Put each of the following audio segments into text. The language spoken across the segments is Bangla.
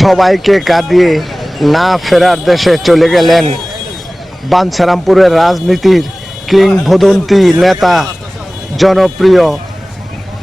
সবাইকে কাঁদিয়ে না ফেরার দেশে চলে গেলেন বাঞ্ছারামপুরের রাজনীতির কিংবদন্তি নেতা, জনপ্রিয়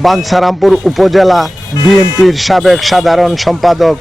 বাঞ্ছারামপুর উপজেলা বিএনপির সাবেক সাধারণ সম্পাদক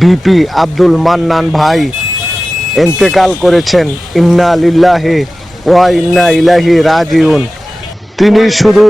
বিপি আব্দুল মান্নান ভাই ইন্তেকাল করেছেন। ইন্না লিল্লাহি ওয়া ইন্না ইলাহি রাজিউন। তিনি শুধু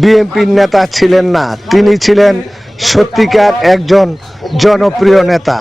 বিএনপির নেতা ছিলেন না, তিনি ছিলেন সত্যিকার একজন জনপ্রিয় নেতা।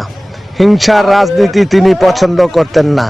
হিংসার রাজনীতি তিনি পছন্দ করতেন না।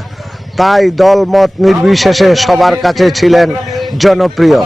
তাই দলমত নির্বিশেষে সবার কাছে ছিলেন জনপ্রিয়।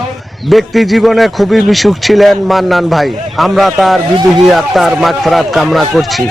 ব্যক্তি জীবনে খুবই মিশুক ছিলেন মান্নান ভাই। আমরা তার বিদেহী আত্মার মাগফরাত কামনা করছি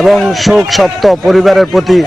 এবং শোক সপ্ত পরিবারের প্রতি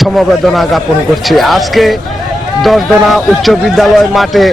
সমবেদনা জ্ঞাপন করছি। আজকে দশদনা উচ্চ বিদ্যালয় মাঠে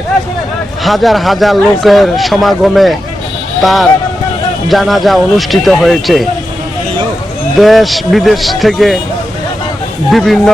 হাজার হাজার লোকের সমাগমে তার জানাজা অনুষ্ঠিত হয়েছে। দেশ বিদেশ থেকে বিভিন্ন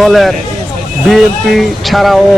দলের বিএনপি ছাড়াও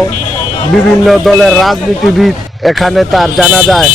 বিভিন্ন দলের রাজনীতিবিদ এখানে তার জানাজায়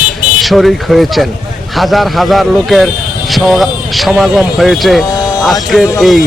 শরিক হয়েছেন। হাজার হাজার লোকের সমাগম হয়েছে আজকের এই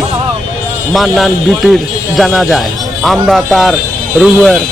মান্নান বিপির জানাজায়। আমরা তার রুহের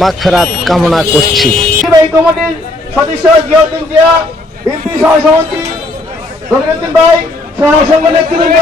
মাগফেরাত কামনা করছি। কমিটির সদস্য জিয়াউদ্দিন জিয়া ভাই নেতৃবৃন্দ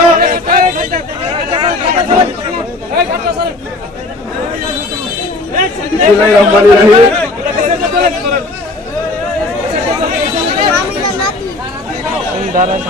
বিসমিল্লাহির রহমানির রহিম।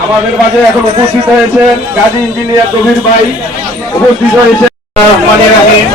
আমাদের মাঝে এখন উপস্থিত হয়েছেন গাজী ইঞ্জিনিয়ার কবির ভাই উপস্থিত রহিম।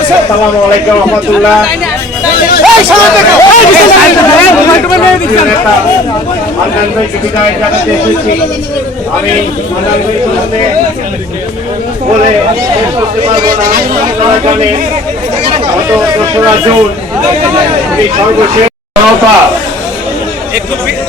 আসসালামু আলাইকুম রহমতুল্লাহ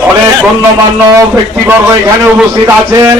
অনেক গণ্যমান্য ব্যক্তিবর্গ এখানে উপস্থিত আছেন।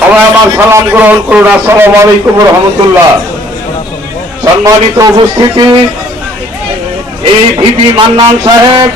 সবাই আমার সালাম গ্রহণ করুন। আসসালামু আলাইকুম রহমতুল্লাহ। সম্মানিত উপস্থিতি এই ভিপি মান্নান সাহেব,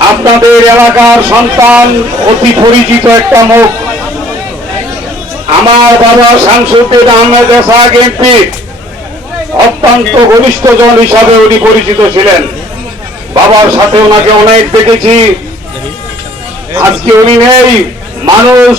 আপনাদের এলাকার সন্তান, অতি পরিচিত একটা মুখ। আমার বাবা শামসুদ্দিন আহমেদ এসাক এমপি, অত্যন্ত ঘনিষ্ঠ জন হিসাবে উনি পরিচিত ছিলেন। বাবার সাথে ওনাকে অনেক দেখেছি। আজকে উনি নেই। মানুষ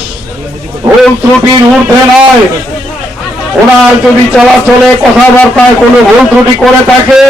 ভুল ত্রুটির ঊর্ধ্বে নয়। ওনার যদি চলাচলে কথাবার্তায় কোনো ভুল ত্রুটি করে থাকে,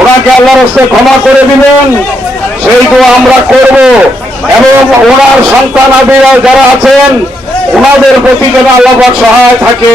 ওনাকে আল্লাহর হস্তে ক্ষমা করে দিবেন। সেই তো আমরা করব। এবং ওনার সন্তান আদিরা যারা আছেন, ওনাদের প্রতি যেন আল্লাহ সহায় থাকে,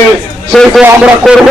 সেই তো আমরা করব।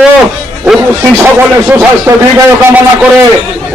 উপস্থিত সকলের সুস্বাস্থ্য, দীর্ঘায়ু কামনা করে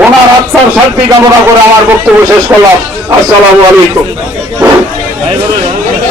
ওনার আত্মার শান্তি কামনা করে আমার বক্তব্য শেষ করলাম। আসসালামু আলাইকুম।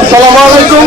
আসসালামু আলাইকুম।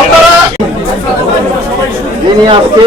আপনারা যিনি আজকে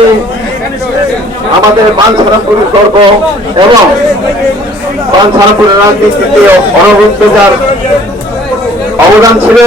আমাদের বাঞ্ছারামপুর গর্ব এবং বাঞ্ছারামপুরের রাজনীতিতে অনবদ্য যার অবদান ছিল,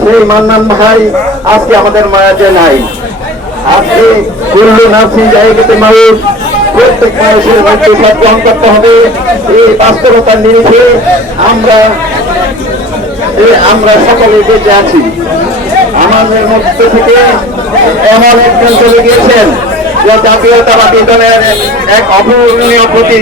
সেই মান্নান ভাই আজকে আমাদের মায়াতে নাই। আজকে কুল্লু নার্সিং জায়গাতে মানুষ প্রত্যেক মানুষের মধ্যে গ্রহণ করতে হবে। এই বাস্তবতার নিরিখে আমরা এ আমরা সকলে বেঁচে আছি। আমাদের মধ্য থেকে এমন একজন চলে গিয়েছেন, যে জাতীয়তাবাদী দলের এক অপূরণীয় প্রতি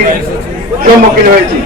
সম্মুখীন হয়েছি।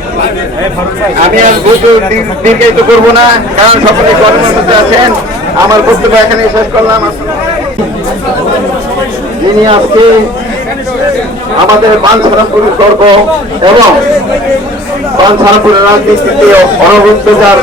আমি আর বহু দীর্ঘায়িত করব না, কারণ সকলে কর্মের মধ্যে আছেন। আমার বক্তব্য এখানে শেষ করলাম। যিনি আজকে আমাদের বাঞ্ছারামপুরের গর্ব এবং বাঞ্ছারামপুরের রাজনীতিতে অনবদ্য যার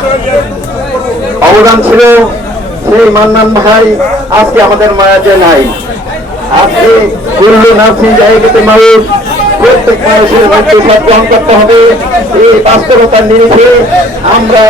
অবদান ছিল সেই মান্নান ভাই, আজকে আমাদের মায়াজে নাই। আজকে কুল্লু নার্সিং জায়গাতে মানুষ প্রত্যেক মানুষের মধ্যে সব গ্রহণ করতে হবে। এই বাস্তবতার নিরিখে আমরা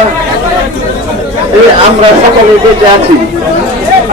আমরা সকলে বেঁচে আছি।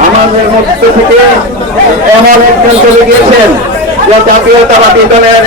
আমাদের মধ্য থেকে এমন একজন চলে গিয়েছেন, যে জাতীয়তাবাদী দলের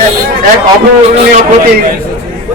এক অপূরণীয় প্রতি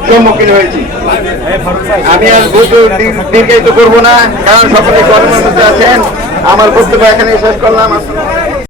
সম্মুখীন হয়েছি আমি আর দীর্ঘায়িত করব না, কারণ সকলে মধ্যে আছেন আমার বক্তব্য এখানে শেষ করলাম।